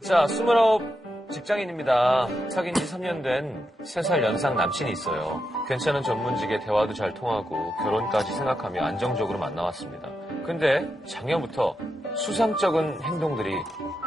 자, 29 직장인입니다. 사귄 지 3년 된 3살 연상 남친이 있어요. 괜찮은 전문직에 대화도 잘 통하고 결혼까지 생각하며 안정적으로 만나왔습니다. 근데 작년부터 수상적인 행동들이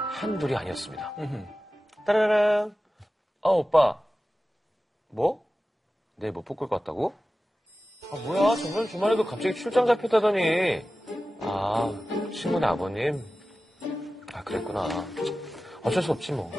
한둘이 아니었습니다. 따라랑. 아, 오빠. 뭐? 내일 못 볶을 것 같다고? 아, 뭐야. 저번 주말에도 갑자기 출장 잡혔다더니. 아, 친구네 아버님. 아, 그랬구나. 어쩔 수 없지, 뭐.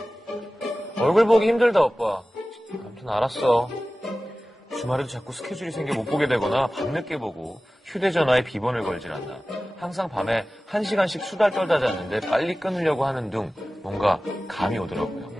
얼굴 보기 힘들다, 오빠. 아무튼 알았어. 주말에도 자꾸 스케줄이 생겨 못 보게 되거나 밤늦게 보고 휴대전화에 비번을 걸질 않나. 항상 밤에 한 시간씩 수달 떨다 잤는데 빨리 끊으려고 하는 등 뭔가 감이 오더라고요.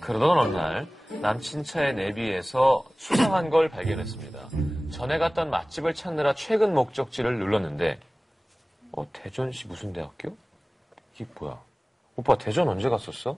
그러던 어느 날 남친 차의 내비에서 수상한 걸 발견했습니다. 전에 갔던 맛집을 찾느라 최근 목적지를 눌렀는데 어 대전시 무슨 대학교? 이게 뭐야? 오빠 대전 언제 갔었어?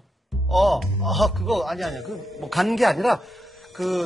어, 아, 그거, 아니, 아니야. 그, 뭐, 간 게 아니라, 그,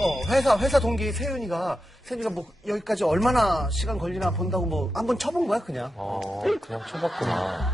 어, 회사, 회사 동기 세윤이가, 세윤이가 뭐, 여기까지 얼마나 시간 걸리나 본다고 뭐, 한번 쳐본 거야, 그냥. 어 그냥 쳐봤구나.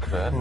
그래?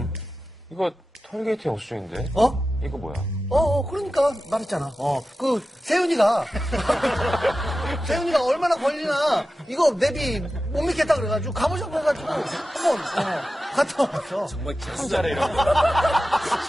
이거 톨게이트 영수증인데? 어? 이거 뭐야? 어, 어, 그러니까 말했잖아. 어, 그, 세윤이가, 세윤이가 얼마나 걸리나, 이거 내비 못 믿겠다 그래가지고, 가보자고 해가지고, 한번, 어, 갔다 왔어. 성자래 이런 거.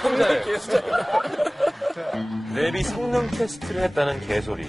성자래. 랩이 성능 테스트를 했다는 개소리.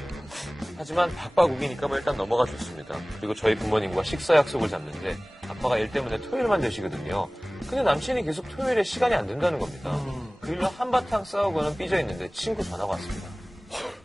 하지만 박박우기니까 뭐 일단 넘어가 줬습니다. 그리고 저희 부모님과 식사 약속을 잡는데 아빠가 일 때문에 토요일만 되시거든요. 근데 남친이 계속 토요일에 시간이 안 된다는 겁니다. 그 일로 한바탕 싸우고는 삐져 있는데 친구 전화가 왔습니다.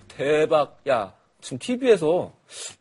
대박. 야, 지금 TV에서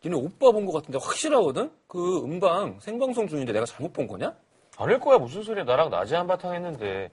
니네 오빠 본 것 같은데 확실하거든? 그 음방 생방송 중인데 내가 잘못 본 거냐? 아닐 거야. 무슨 소리야. 나랑 낮에 한바탕 했는데.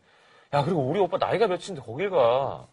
야 그리고 우리 오빠 나이가 몇인데 거길 가.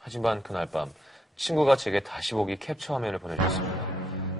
하지만 그날 밤 친구가 제게 다시 보기 캡처 화면을 보내줬습니다.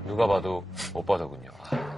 누가 봐도 오빠더군요. 아.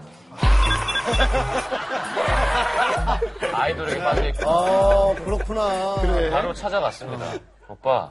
아이돌에게 빠져있고 아, 그렇구나. 바로 찾아갔습니다. 오빠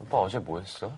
오빠 어제 뭐 했어?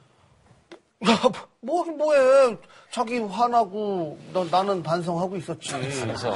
뭐, 뭐해. 자기 화나고, 너, 나는 반성하고 있었지. 반성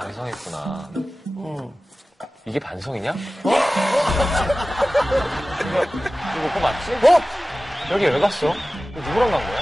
반성했구나 이게 반성이냐? 어? 이거, 이거 오빠 맞지? 어? 여기 왜 갔어? 누구랑 간 거야?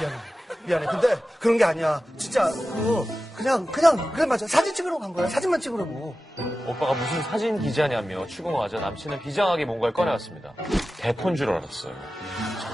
미안해. 미안해. 근데 그런 게 아니야. 진짜, 그, 그냥, 그냥, 그래, 맞아. 사진 찍으러 간 거야. 사진만 찍으려고. 오빠가 무슨 사진 기자냐며 추궁하자 남친은 비장하게 뭔가를 꺼내왔습니다. 대폰 줄 알았어요.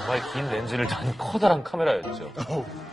정말 긴 렌즈를 단 커다란 카메라였죠.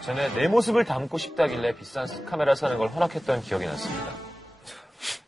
전에 내 모습을 담고 싶다길래 비싼 카메라 사는 걸 허락했던 기억이 났습니다.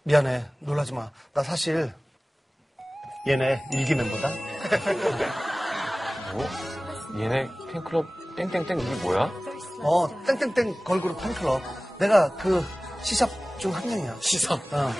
미안해. 놀라지 마. 나 사실, 얘네 일기 멤버다. 뭐? 얘네 팬클럽 땡땡땡 이게 뭐야? 어, 땡땡땡 걸그룹 팬클럽. 내가 그 시샵 중 한 명이야. 시샵. 어.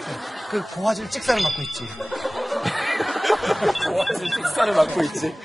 그 고화질 찍사를 맡고 있지. 좋아하는 찍사를 맡고 있지.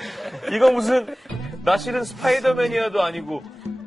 이거 무슨 나 실은 스파이더맨이야도 아니고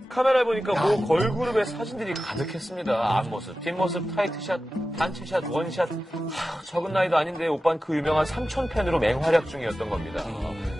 카메라 보니까 뭐 걸그룹의 사진들이 가득했습니다. 앞모습, 뒷모습, tight shot, 단체샷, one shot. 하, 적은 나이도 아닌데 오빠는 그 유명한 삼촌 팬으로 맹활약 중이었던 겁니다.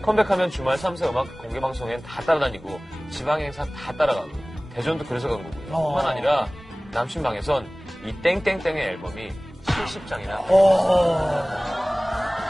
컴백하면 주말 3세 음악 공개 방송엔 다 따라다니고 지방 행사 다 따라가고 대전도 그래서 간 거고요. 어. 뿐만 아니라 남친 방에선 이 땡땡땡의 앨범이 70장이나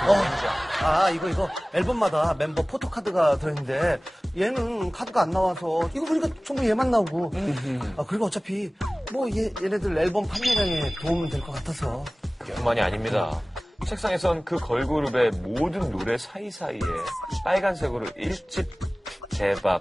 어. 어. 아, 이거, 이거, 앨범마다 멤버 포토카드가 들어있는데, 얘는 카드가 안 나와서, 이거 보니까 전부 얘만 나오고, 아, 그리고 어차피, 뭐, 얘, 얘네들 앨범 판매량에 도움은 될 것 같아서. 뿐만이 아닙니다. 책상에선 그 걸그룹의 모든 노래 사이사이에 빨간색으로 1집 대박,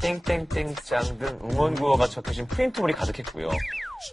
땡땡땡짱 등 응원 구호가 적혀진 프린트물이 가득했고요.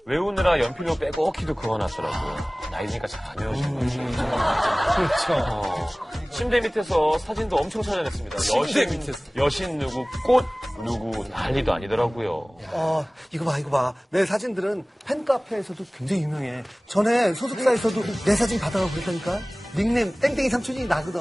외우느라 연필로 빼곡히도 그어놨더라고요. 나이 드니까 잘 안 외우시는 거지. 그렇죠. 어, 침대 밑에서 사진도 엄청 찾아냈습니다. 침대 여신, 밑에서. 여신 누구, 꽃 누구, 난리도 아니더라고요. 어, 이거 봐, 이거 봐. 내 사진들은 팬카페에서도 굉장히 유명해. 전에 소속사에서도 내 사진 받아가고 그랬다니까? 닉네임 땡땡이 삼촌이 나거든.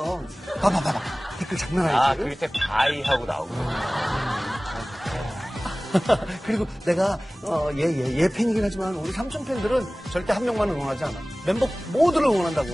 봐봐, 봐봐. 댓글 장난 아, 아니지? 그 밑에 by 하고 나오고. 그리고 내가 어, 얘, 얘, 얘 팬이긴 하지만 우리 삼촌 팬들은 절대 한 명만 응원하지 않아. 멤버 모두를 응원한다고.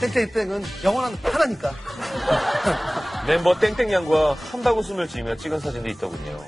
땡땡땡은 영원한 하나니까. 멤버 땡땡양과 함박웃음을 지으며 찍은 사진도 있더군요.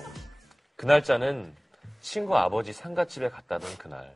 그 날짜는 친구 아버지 상가집에 갔다던 그날.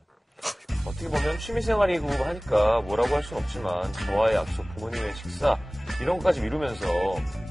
어떻게 보면 취미생활이고 하니까 뭐라고 할 순 없지만 저와의 약속, 부모님의 식사 이런 것까지 미루면서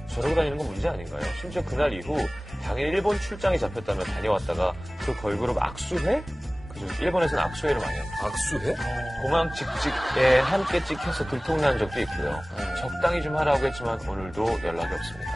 저러고 다니는 건 문제 아닌가요? 심지어 그날 이후 당일 일본 출장이 잡혔다며 다녀왔다가 그 걸그룹 악수회? 그죠? 일본에서는 악수회를 많이 합니다. 악수해? 공항 직직에 함께 찍혀서 들통난 적도 있고요. 적당히 좀 하라고 했지만 오늘도 연락이 없습니다.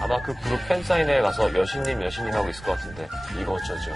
아마 그 그룹 팬사인회에 가서 여신님 여신님 하고 있을 것 같은데 이거 어쩌죠?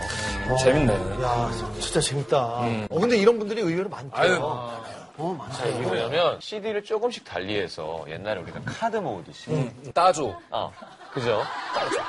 재밌네. 야, 진짜 재밌다. 어, 근데 이런 분들이 의외로 많대요. 아유, 어, 많아요. 자, 이게 뭐냐면 CD를 조금씩 달리해서 옛날에 우리가 카드 모으듯이 따줘. 아, 그죠?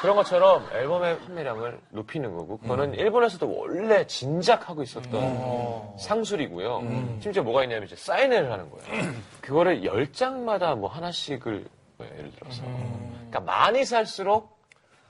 그런 것처럼 앨범의 판매량을 높이는 거고, 그거는 일본에서도 원래 진작 하고 있었던 상술이고요. 심지어 뭐가 있냐면 이제 사인회를 하는 거예요. 그거를 열 장마다 뭐 하나씩을, 뭐 예를 들어서. 그러니까 많이 살수록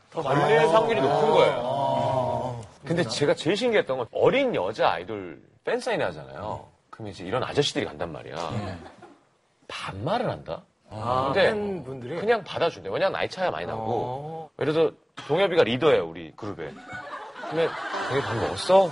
더 걸릴 확률이 높은 거예요. 근데 제가 제일 신기했던 건 어린 여자 아이돌 팬 사인회 하잖아요. 그럼 이제 이런 아저씨들이 간단 말이야. 반말을 한다? 근데 팬분들이 그냥 받아준대. 왜냐면 나이 차이가 많이 나고. 예를 들어, 동엽이가 리더예요, 우리 그룹에. 근데, 동엽이 밥 먹었어?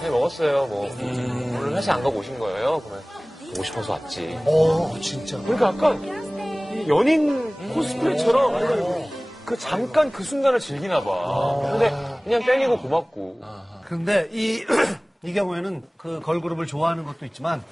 네, 먹었어요. 뭐, 오늘 회사 안 가고 오신 거예요? 그러면, 오고 싶어서 왔지. 어, 진짜. 그러니까 약간, 이 연인 코스프레처럼, 그 잠깐 그 순간을 즐기나 봐. 근데, 그냥 팬이고 고맙고. 근데 이, 이 경우에는 그 걸그룹을 좋아하는 것도 있지만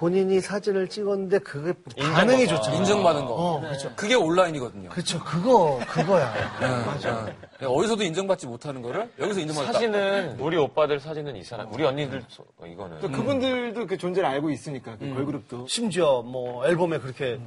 본인이 사진을 찍었는데 그게 반응이 좋잖아. 인정받은 거. 어, 그렇죠. 그게 온라인이거든요. 그렇죠. 그거, 그거야. 맞아. 어디서도 인정받지 못하는 거를 여기서 인정받았다. 사진은, 우리 오빠들 사진은 이 사람, 우리 언니들, 소- 어, 이거는. 또 그분들도 그 존재를 알고 있으니까 그 걸그룹도 심지어 뭐 앨범에 그렇게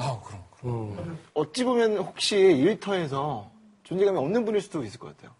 아, 그럼. 어찌 보면 혹시 일터에서 존재감이 없는 분일 수도 있을 것 같아요.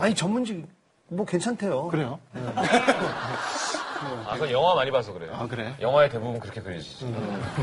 아니 전문직 뭐 괜찮대요. 그래요? 아, 그건 영화 많이 봐서 그래요. 아 그래? 영화에 대부분 그렇게 그려지지.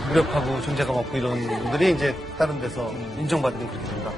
무력하고 존재감 없고 이런 분들이 이제 다른 데서 인정받으면 그렇게 된다.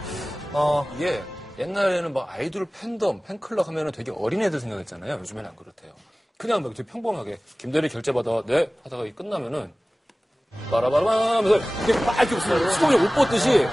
어, 이게 옛날에는 막 아이돌 팬덤, 팬클럽 하면은 되게 어린애들 생각했잖아요. 요즘에는 안 그렇대요. 그냥 막 되게 평범하게 김대리 결제받아, 네? 하다가 끝나면은 빠라바라밤 하면서 이렇게 막 이렇게 무슨 수동이 옷 벗듯이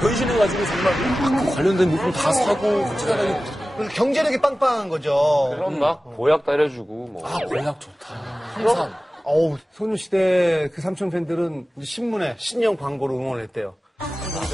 변신해가지고 정말 막그 관련된 물품 다 사고 훔쳐다니고 그래서 경제력이 빵빵한 거죠. 그럼 막 보약 따려주고 뭐. 아, 권약 좋다. 항상. 어우, 소녀시대 그 삼촌 팬들은 이제 신문에 신형 광고로 응원했대요.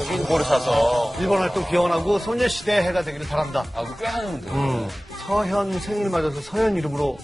공고를 사서 일본 활동 기원하고 소녀시대 해가 되기를 바란다. 아, 그거 꽤 하는데. 서현 생일 맞아서 서현 이름으로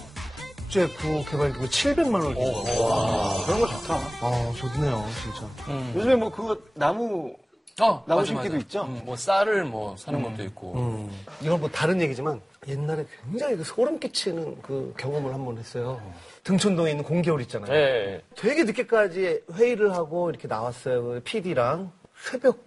국제 구호 개발되고 700만 원을 준 거. 그런 거 좋다. 아, 좋네요, 진짜. 요즘에 뭐 그거 나무 어, 맞아, 심기도 맞아. 있죠? 음, 뭐 쌀을 뭐 사는 것도 있고. 이건 뭐 다른 얘기지만 옛날에 굉장히 그 소름 끼치는 그 경험을 한 번 했어요. 등촌동에 있는 공개홀 있잖아요. 예. 되게 늦게까지 회의를 하고 이렇게 나왔어요. 그 PD랑 새벽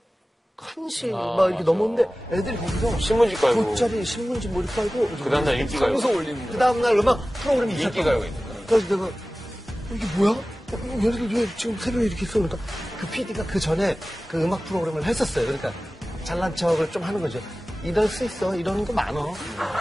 1시 아, 막 이렇게 맞아. 넘었는데 애들이 거기서 신문지 깔고 돗자리 신문지 뭐 이렇게 깔고 그 다음날 인기가요. 평소 올리는 그 거. 다음날 음악 프로그램이. 있는 거예요. 그래서 내가 어, 이게 뭐야? 어, 얘네들 왜 지금 새벽에 이렇게? 그러니까 그 PD가 그 전에 그 음악 프로그램을 했었어요. 그러니까 잘난 척을 좀 하는 거죠. 이럴 수 있어. 이러는 거 많어.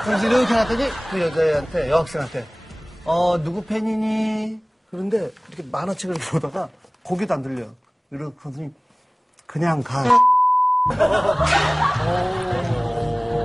그래서 이렇게 하더니 그 여자애한테, 여학생한테, 어, 누구 팬이니? 그런데 이렇게 만화책을 보다가 고개도 안 들려. 이러더니 그냥 가.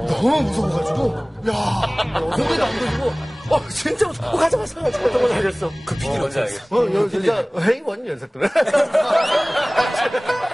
너무 무서워가지고, 야, 고개도 안 들리고, 어, 진짜 무서워. 어, 가자, 가자, 가자. 어떤 걸 알겠어. 그 PD를 뭔지 알겠어. 어, 여, 진짜 회의원 녀석들.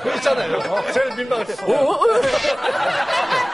그 있잖아요. 어, 제일 민망할 때. 어, 어, 어.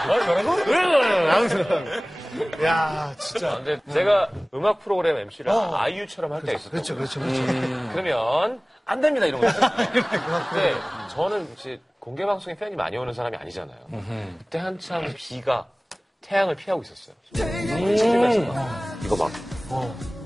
어, 뭐라고? 응. 야, 진짜. 근데 제가 음악 프로그램 MC를 아이유처럼 할 때가 있었어요. 그렇죠, 그렇죠, 그렇죠. 그러면 안 됩니다 이런 거. 근데 저는 이제 공개 방송에 팬이 많이 오는 사람이 아니잖아요. 그때 한참 비가 태양을 피하고 있었어요. 집에서 이거 막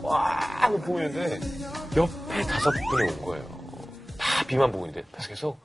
와! 하고 보고 있는데 옆에 다섯 분이 온 거예요. 다 비만 보고 있는데 그래서 계속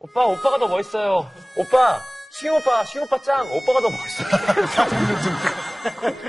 오빠 오빠가 더 멋있어요. 오빠 시경 오빠 시경 오빠 짱 오빠가 더 멋있어요.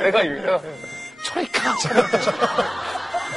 내가 이거 저리가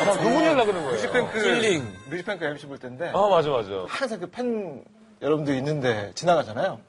막 누구냐 하려고 그러는 거예요. 뮤직뱅크 힐링. 뮤직뱅크 MC 볼 때인데 아 맞아 맞아. 항상 그 팬 여러분들 있는데 지나가잖아요.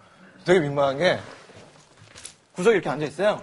되게 민망한 게 구석에 이렇게 앉아 있어요.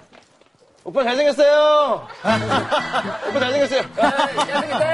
오빠 잘생겼어요. 오빠 잘생겼어요. 잘생겼어요.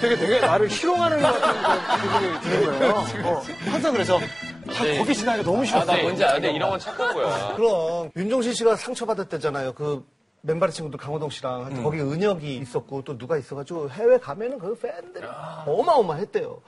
되게 되게 나를 희롱하는 것 같은 기분이 드는 거예요. 어, 항상 그래서 아, 네. 거기 지나니까 너무 싫어. 아, 나 뭔지 알아. 근데 이런 건 착한 거야. 그럼, 윤종신 씨가 상처받았대잖아요. 그, 맨발의 친구들 강호동 씨랑 하여튼 거기 은혁이 있었고 또 누가 있어가지고 해외 가면은 그 팬들이 어마어마했대요.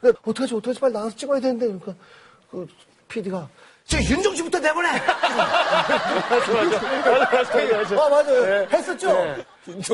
그러니까 어떡하지 어떡하지 빨리 나가서 찍어야 되는데 그러니까 그 PD가 저 윤정씨부터 내보내. 아 맞아요. 했었죠.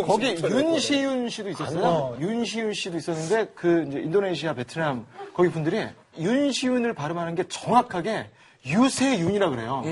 거기 윤시윤 씨도 있었어요. 윤시윤 씨도 있었는데 그 이제 인도네시아, 베트남 거기 분들이 윤시윤을 발음하는 게 정확하게 유세윤이라 그래요.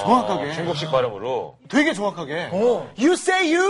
정확하게. 중국식 발음으로. 되게 정확하게. 유세윤!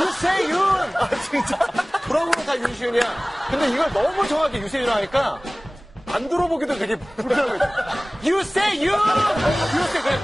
유세윤! 아, 진짜. 돌아보면 다 윤시윤이야. 근데 이걸 너무 정확하게 유세윤 하니까 안 들어보기도 되게 불편한 거죠. 유세윤! 유세, 그냥.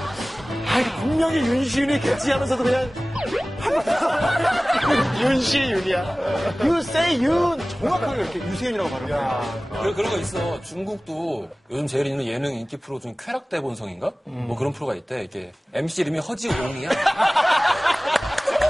아, 분명히 윤시윤이겠지 하면서도 그냥. 윤시윤이야. 유세윤! 정확하게 이렇게 유세윤이라고 발음해요. 그런, 그런 거 있어. 중국도 요즘 제일 있는 예능 인기 프로 중에 쾌락대 본성인가? 뭐 그런 프로가 있대. 이게 MC 이름이 허지옹이야.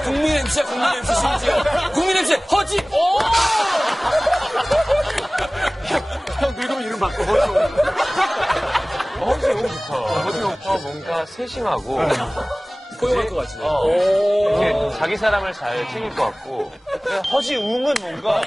국민 MC야, 국민 MC 심지어. 국민 MC 허지옹! 형 늙으면 이름 바꿔. 버려. 허지용 좋다. 허지용 어, 뭔가 세심하고. 포용할 것 같지. 어, 이렇게 자기 사람을 잘 챙길 것 같고. 허지웅은 뭔가.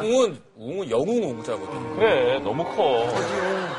웅은, 웅은 영웅 웅자거든. 그래, 너무 커.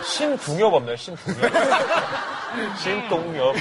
신동엽 없나요, 신동엽? 신동엽.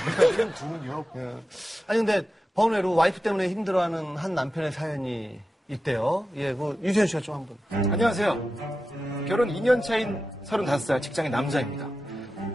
아니 근데 번외로 와이프 때문에 힘들어하는 한 남편의 사연이 있대요. 예, 그 유지현 씨가 좀 한번. 안녕하세요. 결혼 2년 차인 35살 직장인 남자입니다.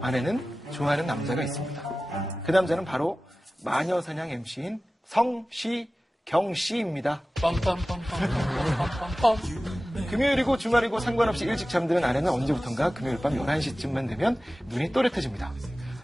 아내는 좋아하는 남자가 있습니다. 그 남자는 바로 마녀 사냥 MC인 성시경 씨입니다. 빰빰빰빰빰빰빰. 금요일이고 주말이고 상관없이 일찍 잠드는 아내는 언제부턴가 금요일 밤 11시쯤만 되면 눈이 또렷해집니다.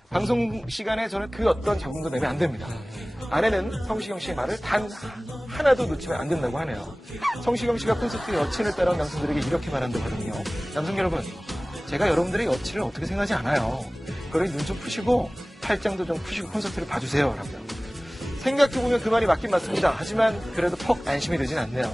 방송 시간에 저는 그 어떤 잡음도 내면 안 됩니다. 아내는 성시경 씨의 말을 단 하나도 놓치면 안 된다고 하네요. 성시경 씨가 콘서트 여친을 따라온 남성들에게 이렇게 말한다고 하거든요. 남성 여러분, 제가 여러분들의 여친을 어떻게 생각하지 않아요. 그러니 눈 좀 푸시고 팔짱도 좀 푸시고 콘서트를 봐주세요. 라고요. 생각해보면 그 말이 맞긴 맞습니다. 하지만 그래도 퍽 안심이 되진 않네요.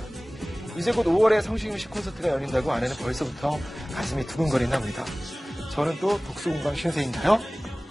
이제 곧 5월에 성시경 씨 콘서트가 열린다고 아내는 벌써부터 가슴이 두근거리나 봅니다. 저는 또 독수공방 신세인가요?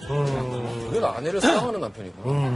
그래도 아내를 사랑하는 남편이구나.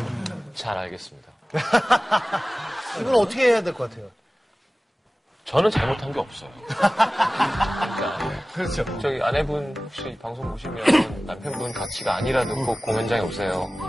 잘 알겠습니다. 이건 어떻게 해야 될 것 같아요? 저는 잘못한 게 없어요. 그러니까 그렇죠. 저기 아내분 혹시 방송 보시면 남편분 가치가 아니라도 꼭 공연장에 오세요.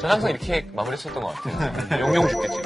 저는 항상 이렇게 마무리했었던 것 같아요. 용용 죽겠지.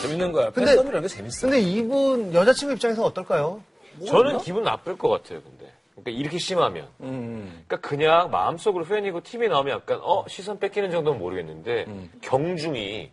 재밌는 거야. 근데- 팬덤이라는 게 재밌어. 근데 이분 여자친구 입장에서 어떨까요? 저는 기분 나쁠 것 같아요, 근데. 그러니까 이렇게 심하면. 음. 그러니까 그냥 마음속으로 팬이고 TV 나오면 약간 어 시선 뺏기는 정도는 모르겠는데 경중이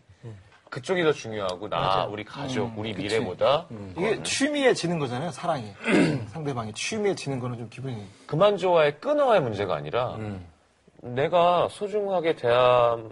그쪽이 더 중요하고 나 우리 가족 우리 미래보다. 이게 취미에 지는 거잖아요, 사랑이. 상대방이 취미에 지는 거는 좀 기분이. 그만 좋아의 끊어의 문제가 아니라 내가 소중하게 대함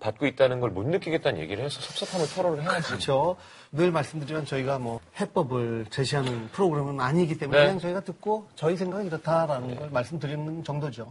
받고 있다는 걸 못 느끼겠다는 얘기를 해서 섭섭함을 토로를 해야지. 그렇죠. 늘 말씀드리면 저희가 뭐 해법을 제시하는 프로그램은 아니기 때문에 네. 그냥 저희가 듣고 저희 생각이 이렇다라는 걸 말씀드리는 정도죠.